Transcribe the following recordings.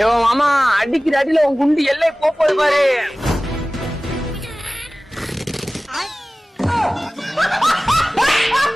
ஏ மாமா அடிக்கிற அடியில உன் குண்டு எல்லை போப்போது பாரு.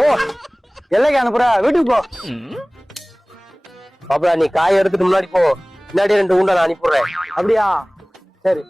ஓ எல்லைக்கு அனுப்புற. வீட்டுக்கு போ. பாப்பா நீ காய் எடுத்துட்டு முன்னாடி போ. முன்னாடி ரெண்டு உண்டை நான் அனுப்பிடுறேன். அப்படியா? சரி.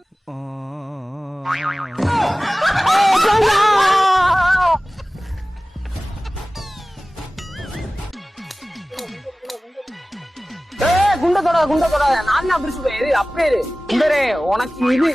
குண்ட தொடாத குண்ட தொடாத நான் தான் பிரிச்சு போய் அப்படியே இரு. குண்டரே உனக்கு இது.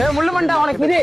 ஏ முள்ளு மண்டா உனக்கு இது.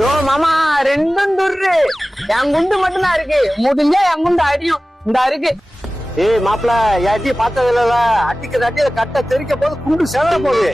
யோ மாமா ரெண்டும் துர்ரு என் குண்டு மட்டும் தான் இருக்கு. முடிஞ்சா என் குண்டு அடியும். இந்த இருக்கு. ஏய் மாப்பிள யாட்டி பார்த்தது இல்ல அடிக்கிற அடியில கட்ட தெரிக்க போது குண்டு செவர போகுது.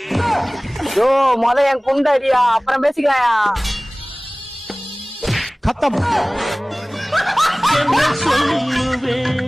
யோ முத என் குண்டு அடியா. அப்புறம் பேசிக்கலாம்யா என்ன சொல்லுவேன்.